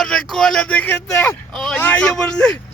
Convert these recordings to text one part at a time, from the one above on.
Боже, Коля! О, Ай,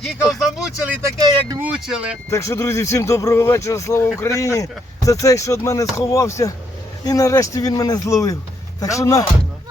їхав, замучили і таке, як мучили. Так що, друзі, всім доброго вечора, слава Україні. Це цей, що від мене сховався. І нарешті він мене зловив. Так що на,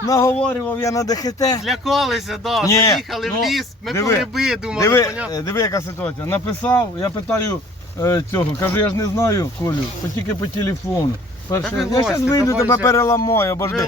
наговорював я на ДХТ. Злякалися, да. Ні, Заїхали ну, в ліс, ми диви, по гриби думали, Диви, поняв? е, диви, яка ситуація. Написав, я питаю е, цього, кажу, я ж не знаю Колю, тільки по телефону. Перше, я зараз вийду, тебе переламаю, буде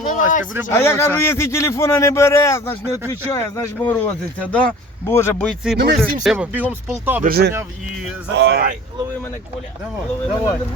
А я кажу, якщо телефона не бере, значить не відповідає, значить морозиться, да? Боже, бойці, Ну ми боже. всім всім бігом з Полтави Держи. поняв і за це. Ой, лови мене, Коля. Давай, лови давай. мене.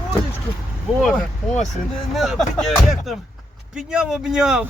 Боже, ось він. Не, не, підняв, як там? Підняв, обняв.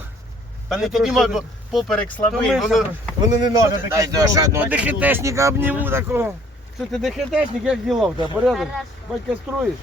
Та не піднімай, бо поперек слабий, Втомився воно, просто. воно не Дай таке. ще одного ДХТшника обніму такого. Що ти ДХТшник, як діла в тебе? Порядок? Батька строїш?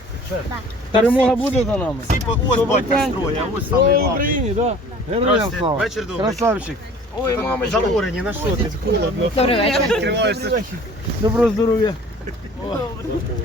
Перемога буде за нами? Всі по ось батька строє, а ось самий главний. Україні, да. Героям слава. Вечір добрий. Красавчик. Ой, мамочка. Загорені, на що ти? Холодно. Відкриваєшся. Доброго здоров'я.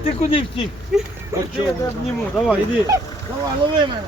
Ти куди втік? Я тебе обніму. Давай, іди. Давай, лови мене.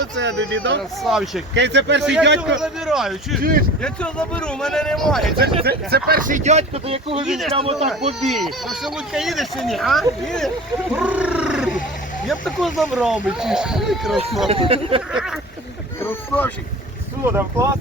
Оце тобі, да? Красавчик. Кей, це перший Я дядько. цього забираю, чуєш? Чуєш? Я цього заберу, в мене немає. Це, це, це перший дядько, до якого він Їдеш прямо ти так побіг. А що Лудька їдеш чи ні? А? Їдеш? Брррр. Я б такого забрав би, чуєш? Красавчик. Красавчик. Що там, клас?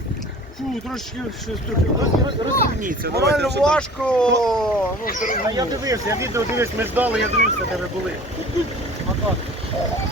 Фу, трошки щось трохи. Морально важко. Ну, А я дивився, я відео дивився, ми ждали, я дивився, де ви були.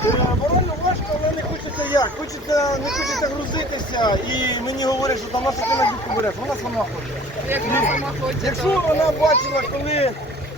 Е, Морально важко, але не хочеться як. Хочеться, не хочеться грузитися. І мені говорять, що там наша ти на дітку береш. Вона сама хоче. Як вона сама хоче. Якщо вона бачила, коли,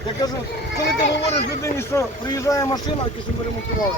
я кажу, коли ти говориш людині, що приїжджає машина, ті, що ми ремонтували,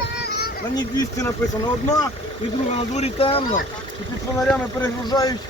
на ній 200 написано одна і друга, на дворі темно, і під фонарями перегружають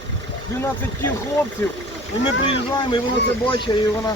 12 тіл хлопців, і ми приїжджаємо, і вона це бачить, і вона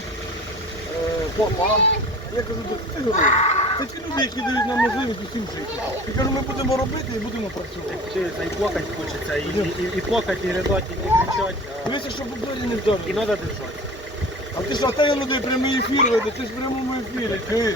е, папа. Я кажу, «Да ти герой. Це ті люди, які дають нам можливість усім жити. Я кажу, ми будемо робити і будемо працювати. Вчиться, і плакати хочеться, і, і, і, і плакати, і ридати, і кричати. Дивися, щоб у двері не вдарили. І треба держати. А ти що, та я надаю прямий ефір веде, ти ж в прямому ефірі, чуєш?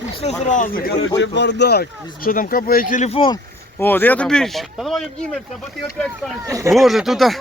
Тут все зразу, короче, бардак. Що там капає телефон? От, я тобі. Та давай обнімемося, бо ти опять станеш. Боже, тут а,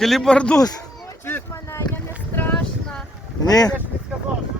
келібардос. Мене, я не страшна. Ні. Я.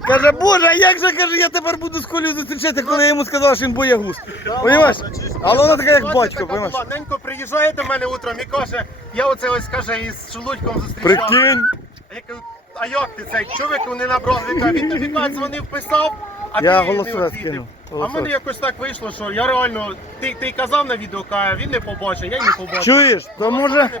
Каже, боже, а як же каже, я тепер буду з Колею зустрічати, коли я йому сказав, що він боягуз. Понимаєш? Але вона така, як батько, понимаєш? Ненько приїжджає до мене утром і каже, я оце ось каже із шелудьком зустрічав. Прикинь. А я кажу, а як ти цей чоловік не набрав віка? Він тобі дзвонив, писав, а Я ти голосове не скинув. А в мене якось так вийшло, що я реально, ти, ти казав на відео, каже, він не побачив, я й не побачив. Чуєш? То може. не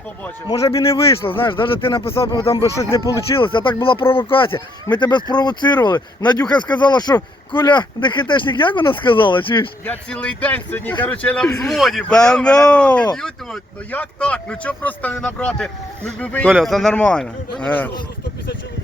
побачив. Може б і не вийшло, знаєш, навіть ти написав, бо там би щось не вийшло, а так була провокація. Ми тебе спровоцирували. Надюха сказала, що Коля ДХТшник, як вона сказала, чуєш? Я цілий день сьогодні, коротше, на взводі. Та поняв? Мене ну! трохи б'ють, думаю, Ну як так? Ну чого просто не набрати? Ми, ми виїхали. Коля, все нормально. Ну Е, нічого.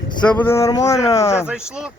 Все буде Вже, вже нормально. зайшло.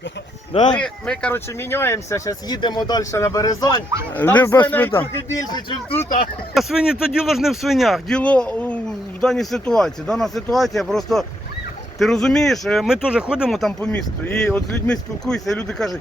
Да? Ми, ми коротше, міняємося, зараз їдемо далі на Березань. Не Там без свиней трохи більше, ніж тут. а. А свині то діло ж не в свинях, діло у- в даній ситуації. Дана ситуація просто. Ти розумієш, е, ми теж ходимо там по місту, і от з людьми спілкуюся, і люди кажуть,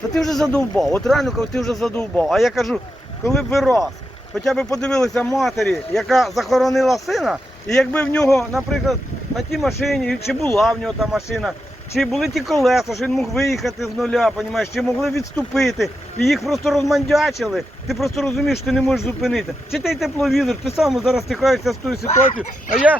та ти вже задовбав, от реально ти вже задовбав. А я кажу, коли б ви раз, хоча б подивилися матері, яка захоронила сина, і якби в нього, наприклад, на тій машині, чи була в нього та машина, чи були ті колеса, що він мог виїхати з нуля, понімаєш, чи могли відступити, і їх просто розмандячили, ти просто розумієш, що ти не можеш зупинити. Чи ти тепловізор, ти сам зараз стикаєшся з тою ситуацією, а я,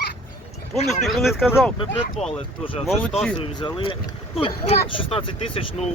пам'ятаєш, ти коли сказав, Ми придбали теж, Молодці. взяли. Ну, 16 тисяч, ну,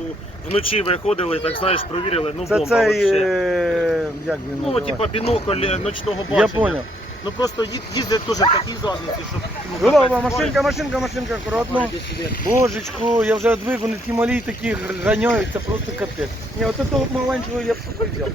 вночі виходили, так знаєш, провірили, ну, це бомба цей, вообще. е, як він Ну, називається? типа бінокль ночного бачення. Я понял. Ну просто їздять теж в такій задниці, щоб... Ну, Голова, капець, машинка, машинка, машинка, акуратно. Ой, іди сюди. Божечку, я вже одвиг, вони такі малі, такі ганяються, просто капець. Ні, от того маленького я б сука взяв.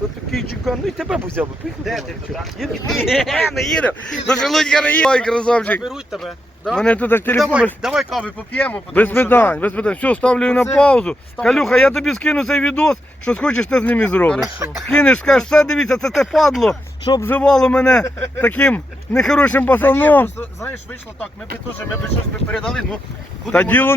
От такий чекан, ну і тебе б взяв би. Поїхали. Де ти? Їде? Ні, не їду. До желудька не їду. Ой, красавчик. Заберуть тебе. Да? Мене тут так Ну, телефон. давай, давай кави поп'ємо. тому Без що, питань, без питань. Все, ставлю її на Оце паузу. ставлю. Калюха, я тобі скину цей відос, що схочеш, ти з ним і зробиш. Хорошо. Скинеш, скажеш, все, дивіться, це те падло, що обзивало мене таким нехорошим Та ні, пацаном. просто, знаєш, вийшло так, ми б теж, ми б щось би передали, ну... Та будемо- діло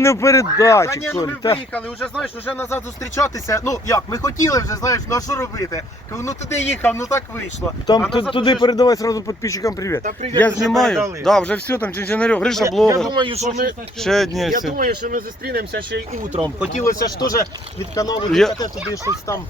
не в Та передачі, ні, ну Коль. ми Та... виїхали, вже знаєш, вже назад зустрічатися. Ну як, ми хотіли вже, знаєш, ну а що робити? Кажу, ну туди їхав, ну так вийшло. Там а ту- назад туди уже ж- передавай сразу підписчикам привіт. Та привіт, Я вже знімаю. передали. Да, вже все, там чинчинарьох, Гриша Я, я думаю, що ми... Ще дні. Я всі. думаю, що ми зустрінемося ще й утром. Хотілося ж теж від каналу Я- ДКТ туди щось там.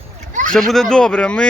Все буде добре. Ми...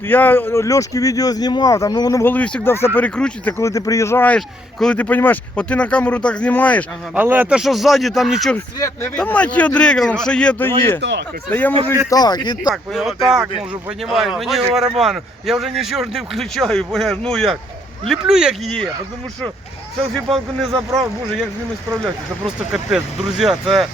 Я Льошки відео знімав, там ну, воно в голові завжди все перекручується, коли ти приїжджаєш, коли ти розумієш, от ти на камеру так знімаєш, Ага, на але камеру. те, що ззаді, там нічого. Світ не Та мать його дригалом, що є, то є. Та я можу і так, і так, Ну, отак можу, понімаєш, мені бачиш? барабану. Я вже нічого ж не включаю, поняєш, ну як. Ліплю як є, тому що селфі-палку не забрав, боже, як з ними справлятися, це просто капець. Друзі, це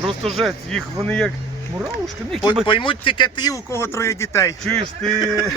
просто жесть, їх вони як муравушки, ну, які Поймуть тільки ті, у кого троє дітей. Чуєш ти.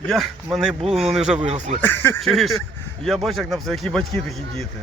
Я... мене було, але вони вже виросли. Чуєш, я бачу, як написав, які батьки, такі діти.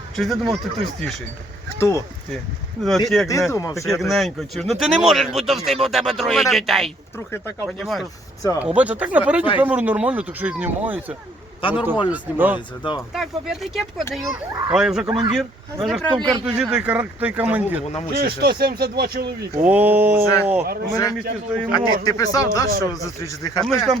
Чи ти думав, ти товстіший? Хто? Ти, ну, Ти- ти не, думав, що як я ненько. Чуєш? Ну ти не можеш бути товстий, бо в тебе троє дітей. Трохи така Понімаєш? просто ця. О, бачиш, так напереді Фейк. камеру нормально, так що і знімається. Та нормально знімається, да. Так, по п'яти кепку даю. А я вже командир? З Мене хто в картузі, той, кар- той командир. Намучиш. Чуєш, 172 чоловіка. О, Уже- ми на місці А ти, ти писав, да, що зустріч А ми ж там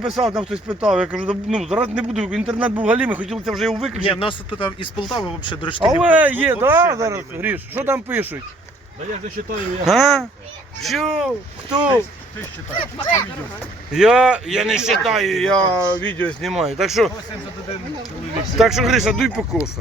писав, там хтось питав, я кажу, «Да, ну зараз не буду, інтернет був галімий, хотіли це вже його Ні, виключити. в нас тут із Полтави взагалі дрожки. Але є, да, зараз, Гріш, що там пишуть? Да я зачитаю, я. А? Що? Хто? Ти считай. Я, я не вважаю, я відео знімаю. Так що, 171 чоловік. так що Гриша, дуй по коса.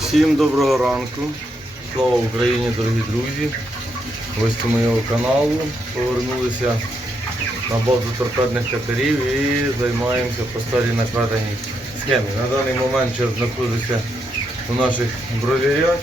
Всім доброго ранку. Слава Україні, дорогі друзі. Гості моєго каналу. Повернулися на базу торпедних катерів і займаємося по старій накладеній схемі. На даний момент я знаходжуся у наших бровірях.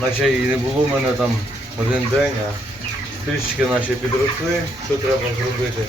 Наче і не було в мене там один день, а трішечки наші підросли. Що треба зробити?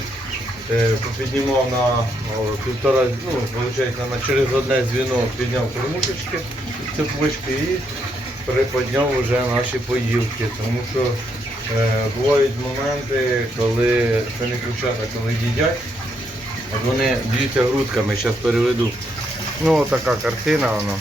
Е, Піднімав на півтора, ну, виходить, на через одне звіно підняв кормушечки, цепочки і приподняв вже наші поїлки. Тому що бувають моменти, коли це не курчата, коли їдять, от вони б'ються грудками, зараз переведу. Ну, така картина воно.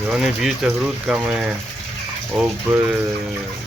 І вони б'ються грудками об е,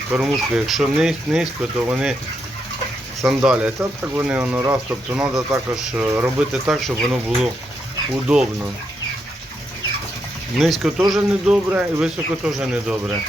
кормушку. Якщо низько, то вони сандалять. А так вони воно раз. Тобто треба також е, робити так, щоб воно було удобно. Низько теж не добре і високо теж не добре.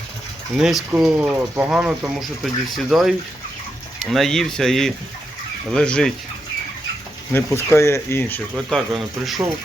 Низько погано, тому що тоді сідають, наївся і лежить, не пускає інших. Отак воно прийшов,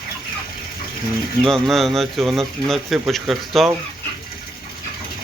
на, на, на, цього, на, на ципочках став,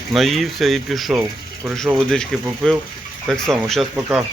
наївся і пішов. Прийшов водички попив. Так само, зараз поки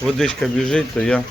водичка біжить, то я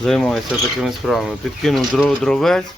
займаюся такими справами. Підкинув дров, дровець,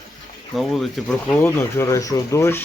на вулиці прохолодно, вчора йшов дощ.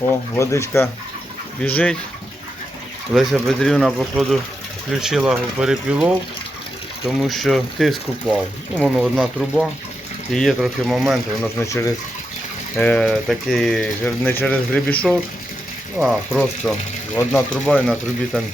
О, водичка біжить. Леся Петрівна, походу, включила перепілов, тому що тиск упав. Ну, воно одна труба. І є трохи момент, воно ж не через е, такий, не через гребішок, а просто одна труба і на трубі там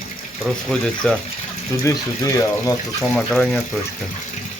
розходяться туди-сюди, а у нас тут сама крайня точка.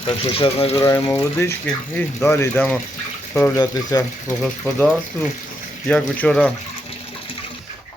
Так що зараз набираємо водички і далі йдемо справлятися по господарству. Як вчора.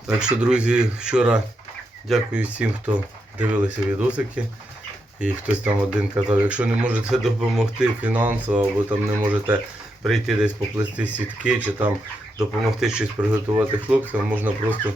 Так що, друзі, вчора дякую всім, хто дивилися відосики. І хтось там один казав, якщо не можете допомогти фінансово, або там не можете прийти десь поплести сітки, чи там допомогти щось приготувати хлопцям, можна просто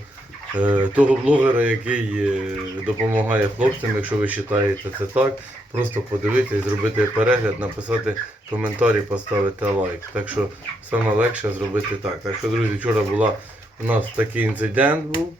е, того блогера, який е, допомагає хлопцям, якщо ви вважаєте це так, просто подивитись, зробити перегляд, написати коментарі, поставити лайк. Так що саме легше зробити так. Так що, друзі, вчора була у нас такий інцидент був.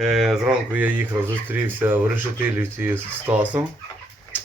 Е, Зранку я їхав, зустрівся в Решетилівці з Стасом,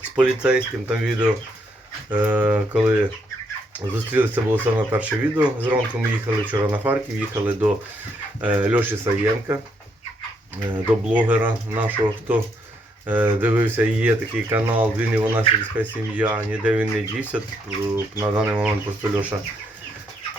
з поліцейським. Там відео, е, коли зустрілися, було саме перше відео. Зранку ми їхали вчора на Харків, їхали до е, Льоші Саєнка, до блогера нашого, хто дивився, є такий канал, він і вона сільська сім'я, ніде він не дівся. На даний момент просто Льоша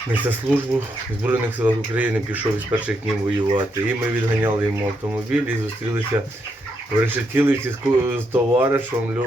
несе службу в Збройних силах України, пішов із перших днів воювати. І ми відганяли йому автомобіль і зустрілися в Решетілівці з, товаришем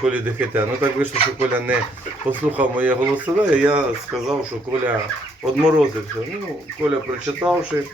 Колі Дехете. Ну так вийшло, що Коля не послухав моє голосове, і я сказав, що Коля одморозився. Ну, Коля прочитавши,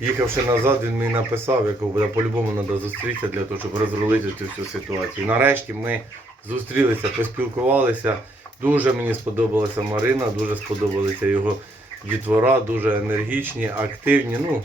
їхавши назад, він мені написав, якого по-любому треба зустрітися для того, щоб розрулити цю всю ситуацію. Нарешті ми зустрілися, поспілкувалися. Дуже мені сподобалася Марина, дуже сподобалися його дітвора, дуже енергічні, активні. Ну,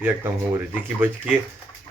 як там говорять, які батьки,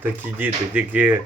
такі діти, тільки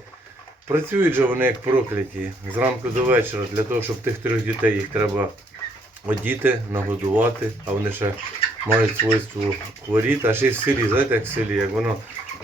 працюють же вони як прокляті зранку до вечора для того, щоб тих трьох дітей їх треба одіти, нагодувати, а вони ще мають свойство хворіти, а ще й в селі, знаєте, як в селі, як воно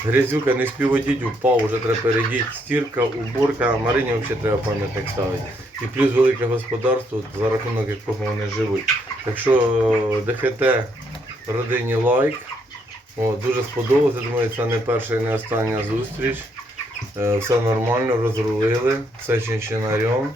грязюка не спів одіть, упав, вже треба передіти, стірка, уборка, а Марині взагалі треба пам'ятник ставити. І плюс велике господарство, за рахунок якого вони живуть. Так що ДХТ родині лайк. О, дуже сподобалося. Думаю, це не перша і не остання зустріч. Е, Все нормально, розрулили, все чинчинарем.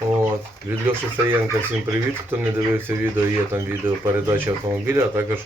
От. Від Льоші Саєнка всім привіт. Хто не дивився відео, є там відео передачі автомобіля, а також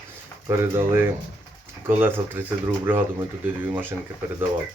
передали колеса в 32 бригаду, ми туди дві машинки передавали.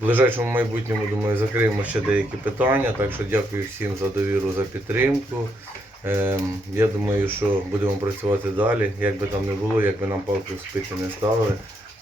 В ближайшому майбутньому, думаю, закриємо ще деякі питання. Так що дякую всім за довіру, за підтримку. Ем, я думаю, що будемо працювати далі. Як би там не було, як би нам палку в спиці не ставили.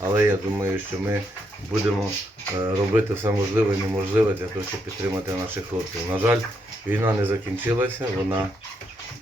Але я думаю, що ми будемо е, робити все можливе і неможливе для того, щоб підтримати наших хлопців. На жаль, війна не закінчилася, вона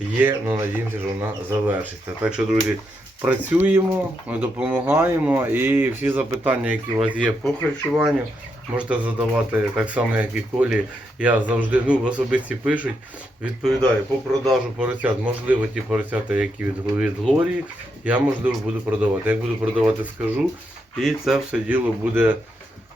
є, але надіємося, що вона завершиться. Так що, друзі, працюємо, ми допомагаємо і всі запитання, які у вас є по харчуванню, можете задавати так само, як і Колі. Я завжди ну, в особисті пишуть, відповідаю по продажу поросят. Можливо, ті поросята, які від, від Глорії, я можливо буду продавати. Як буду продавати, скажу. І це все діло буде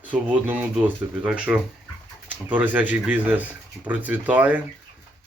в свободному доступі. Так що поросячий бізнес процвітає.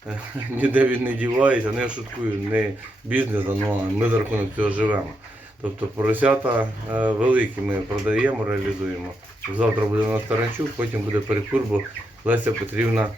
Ніде він не дівається, не шуткую, не бізнес, але ми за рахунок цього живемо. Тобто поросята е, великі ми продаємо, реалізуємо. Завтра буде на Таранчук, потім буде перекур, бо Леся Петрівна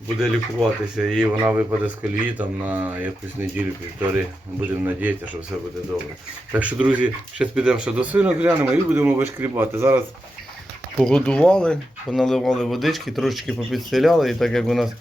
буде лікуватися і вона випаде з колії там на якусь неділю, півтори. Будемо надіятися, що все буде добре. Так що, друзі, зараз підемо ще до свинок глянемо і будемо вишкрібати. Зараз погодували, поналивали водички, трошечки попідселяли. І так як у нас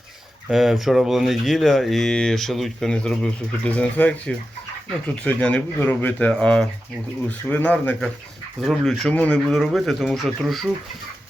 е, вчора була неділя і Шелудько не зробив суху дезінфекцію. Ну тут сьогодні не буду робити, а у, у свинарниках зроблю. Чому не буду робити? Тому що трушу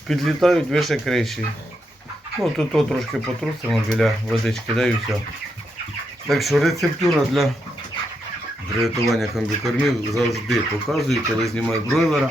підлітають вище криші. Ну тут то трошки потрусимо біля водички, да і все. Так що рецептура для приготування комбікормів завжди показую, коли знімаю бройлера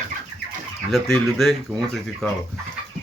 для тих людей, кому це цікаво.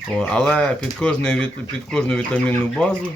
О, але під, від- під кожну вітамінну базу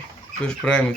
Premix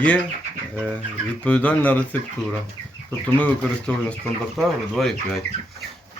є е, відповідальна рецептура. Тобто ми використовуємо стандарт Агро 2,5.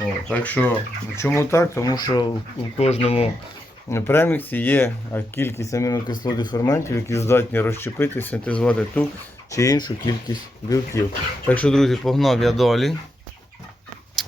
О, так що, чому так? Тому що у кожному преміксі є кількість амінокислот і ферментів, які здатні розщепити, синтезувати ту чи іншу кількість білків. Так що, друзі, погнав я далі.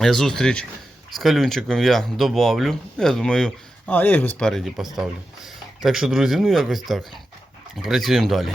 Я зустріч з калюнчиком я добавлю. Я думаю, а я його спереді поставлю. Так що, друзі, ну якось так. Працюємо далі.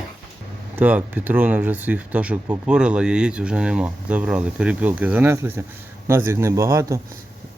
Так, Петровна вже своїх пташок попорила, яєць вже нема. Забрали, перепілки занеслися. У нас їх небагато.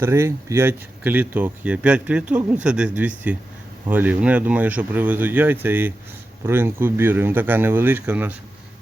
3-5 кліток є. 5 кліток, ну це десь 200 голів. Ну я думаю, що привезуть яйця і проінкубіруємо. Така невеличка у нас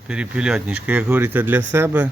перепілятничка, як говориться, для себе.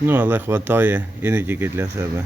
Ну, але вистачає і не тільки для себе.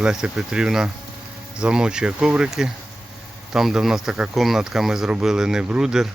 Леся Петрівна замочує коврики. Там, де в нас така комнатка, ми зробили не брудер,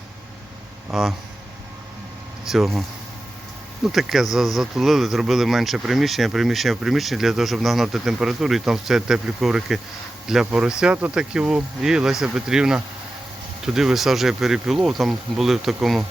а цього. Ну таке затулили, зробили менше приміщення, приміщення в приміщення для того, щоб нагнати температуру. І там стоять теплі коврики для поросят отакі. І Леся Петрівна туди висаджує перепілов. Там були в такому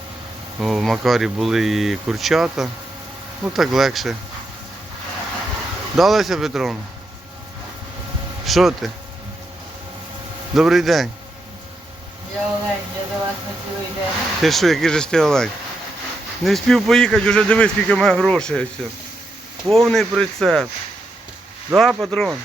в Макарі були і курчата. Ну так легше. Да, Леся Петровна? Що ти? Добрий день. Я Олень, я до вас на цілий день. Ти що, який же ж ти олень? Не встиг поїхати, вже дивись, скільки в мене грошей. Все. Повний прицеп. Да, патрон?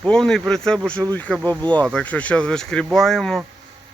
Повний прицеп у шелудька бабла. Так що зараз вишкрібаємо.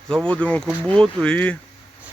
заводимо куботу і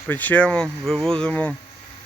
печемо, вивозимо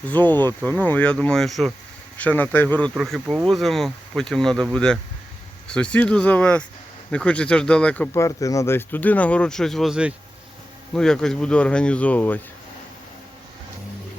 золото. Ну, я думаю, що ще на тайгору трохи повозимо, потім треба буде сусіду завести. Не хочеться ж далеко перти, треба і туди на город щось возити. Ну, якось буду організовувати.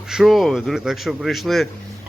Що ви, друзі? Так що прийшли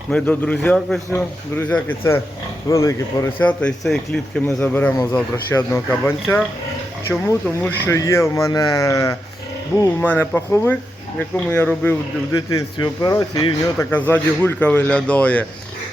ми до друзяк ось. Друзяки це великі поросята. І з цієї клітки ми заберемо завтра ще одного кабанця. Чому? Тому що є в мене, був у мене паховик, в якому я робив в дитинстві операцію, і в нього така ззаді гулька виглядає.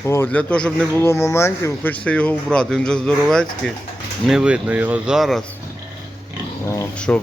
О, для того, щоб не було моментів, хочеться його вбрати. Він вже здоровецький, не видно його зараз. Щоб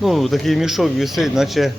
ну, такий мішок висить, наче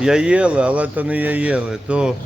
яєли, але то не яєли. То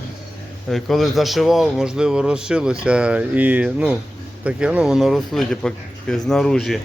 е, коли зашивав, можливо, розшилося і ну, таке, ну, воно росло, типу, знаружі.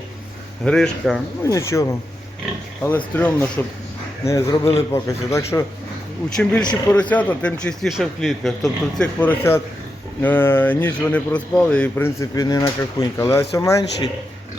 Гришка, ну нічого. Але стрьомно, щоб не зробили пакості. Так що чим більші поросята, тим частіше в клітках. Тобто цих поросят е, ніч вони проспали і в принципі не накакунькали. А все менші,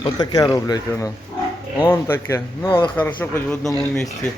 отаке роблять воно. Он таке. Ну але хорошо, хоч в одному місці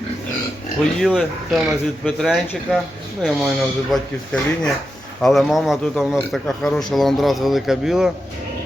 поїли. Це у нас від Петренчика. Ну я маю на увазі батьківська лінія. Але мама тут у нас така хороша ландрас велика біла.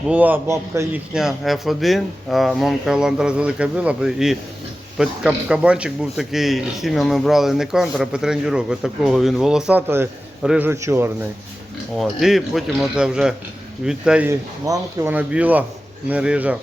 Була бабка їхня F1, а мамка ландрас велика біла. І кабанчик був такий, сім'ями брали не кантер, а Петрендюрок. От такого він волосатий, рижо-чорний. От. І потім оце вже від тієї мамки вона біла, не рижа.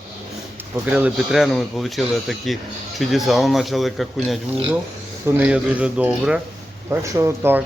Покрили Петреном і отримали такі чудеса. Вони почали какунять в угол, то не є дуже добре. Так що так.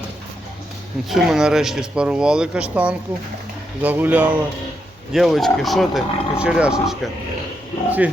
Цю ми нарешті спарували каштанку, загуляла. Дівчатки, що ти? Кучеряшечка. Ці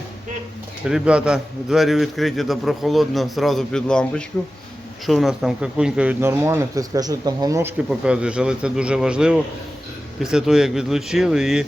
ребята, двері відкриті та прохолодно, одразу під лампочку. Що в нас там, какунькають нормально, ти скажеш, що ти там говношки показуєш, але це дуже важливо. Після того, як відлучили і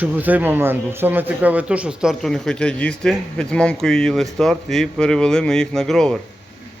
щоб у цей момент був. Саме цікаве те, що старту не хочуть їсти. Хоч з мамкою їли старт і перевели ми їх на гровер.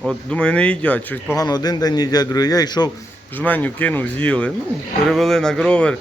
От думаю, не їдять, щось погано один день їдять, другий. Я йшов, жменю кинув, з'їли. Ну, перевели на гровер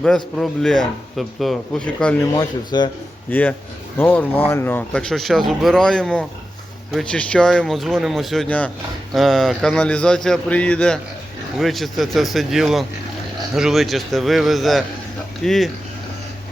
без проблем. Тобто по фекальній масі все є нормально. Так що зараз убираємо, вичищаємо, дзвонимо сьогодні. Е, каналізація приїде, вичисте це все діло. Вичисте, вивезе. І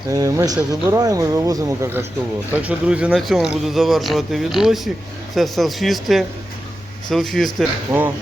Ми ще вибираємо і вивозимо какашково. Так що, друзі, на цьому буду завершувати відосик. Це селфісти. Селфісти. О,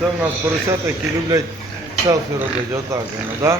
це в нас поросята, які люблять селфі робити. Отак воно, да?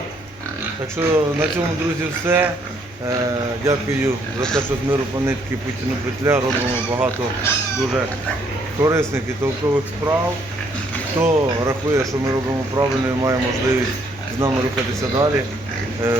Так що на цьому, друзі, все. Е, дякую за те, що з миру по нитки Путіну петля робимо багато дуже корисних і толкових справ. Хто рахує, що ми робимо правильно і має можливість з нами рухатися далі. Е,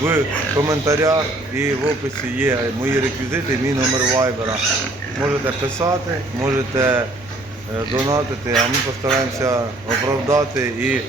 В коментарях і в описі є мої реквізити, мій номер вайбера. Можете писати, можете е, донатити, а ми постараємося оправдати і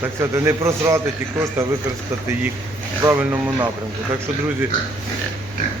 так сказати, не просрати ті кошти, а використати їх в правильному напрямку. Так що, друзі,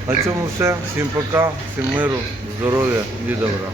на цьому все. Всім пока, всім миру, здоров'я і добра.